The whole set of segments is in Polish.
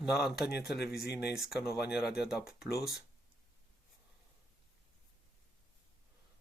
Na antenie telewizyjnej skanowanie radia DAB+.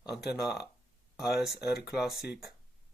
Antena ASR Classic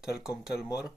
Telkom Telmor.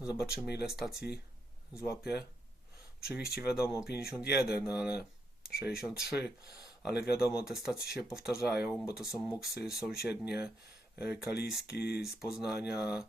Zobaczymy ile stacji złapie. Oczywiście wiadomo 51, ale 63, ale wiadomo te stacje się powtarzają, bo to są muksy sąsiednie e, Kaliski z Poznania,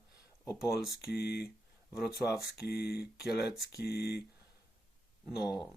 Opolski, Wrocławski, Kielecki, no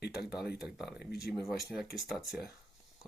i tak dalej, i tak dalej. Widzimy właśnie jakie stacje.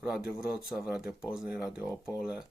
Radio Wrocław, Radio Poznań, Radio Opole,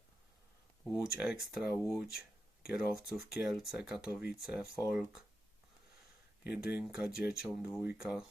Łódź Ekstra, Łódź, Kierowców, Kielce, Katowice, Folk, jedynka, dzieciom, dwójka.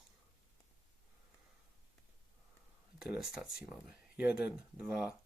Tyle stacji mamy. 1, 2,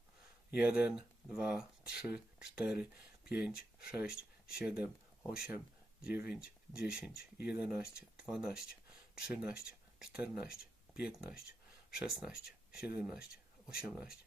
1, 2, 3, 4, 5, 6, 7, 8, 9, 10, 11, 12, 13, 14, 15, 16, 17, 18,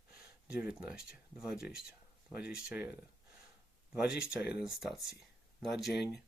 19, 20, 21. 21 stacji na dzień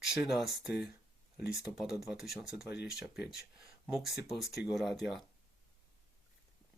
13 listopada 2025. Muksy Polskiego Radia,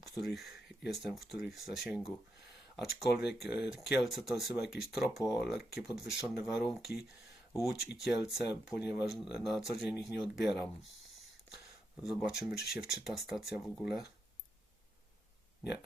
których jestem, w których zasięgu. Aczkolwiek e, Kielce to jest chyba jakieś tropo, lekkie podwyższone warunki. Łódź i Kielce, ponieważ na co dzień ich nie odbieram. Zobaczymy, czy się wczyta stacja w ogóle. Nie.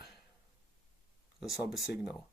Za słaby sygnał.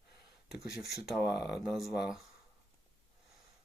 Tylko się wczytała nazwa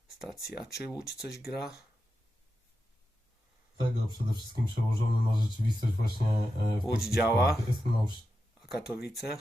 stacji. A czy Łódź coś gra? Tego przede wszystkim przełożony na rzeczywistość właśnie e, Łódź działa? A Katowice?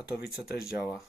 Katowice też działa.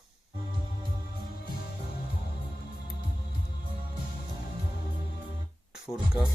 Czwórka.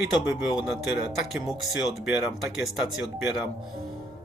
I to by było na tyle. Takie muksy odbieram, takie stacje odbieram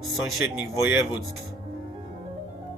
z sąsiednich województw.